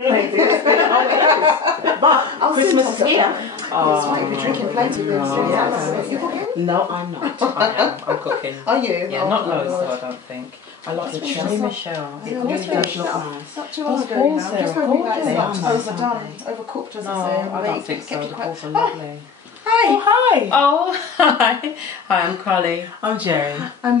Maybe it's been oh, it is. But Christmas is here. That's why you'll be drinking this. no. Yes. You cooking? No, I'm not. I am. I'm cooking. Are you? Yeah, Oh, not loads though, I don't think. I like the cherry. Michelle. It really does look nice. Not too long ago, there Just are hoping that's gorgeous. not They are nice, overdone, overcooked, as I oh, say. I don't think so. The balls are Oh, lovely. Hi, Hi, Oh, oh hi. Hi, I'm Carly. I'm Jerry. I'm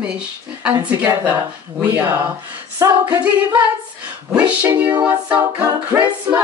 Mish, And together we are Soca Divas, wishing you a Soca Christmas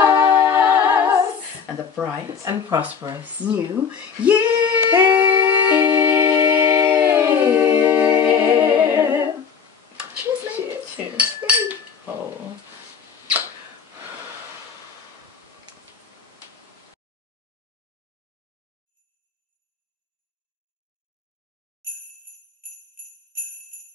And the bright. and prosperous. New Year.